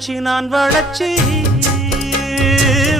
வச்சு நான் வளச்சி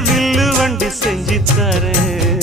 வில்லு வண்டி செஞ்சு தரேன்.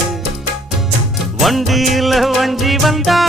வண்டியில வஞ்சி வந்தா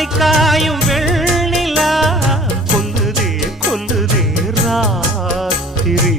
பாய் காயும் வெள்ளிலா கொன்றுதே கொன்றுதே ராத்திரி.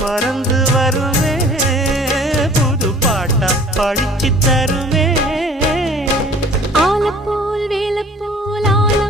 பறந்து வருவே புது பாட்டா படிச்சு தரும்.